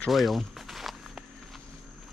trail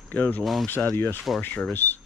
goes alongside the U.S. Forest Service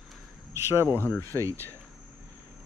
several hundred feet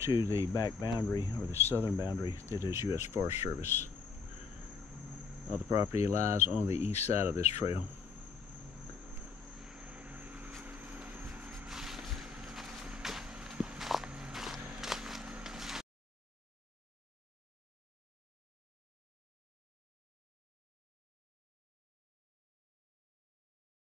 to the back boundary or the southern boundary that is U.S. Forest Service. All the property lies on the east side of this trail.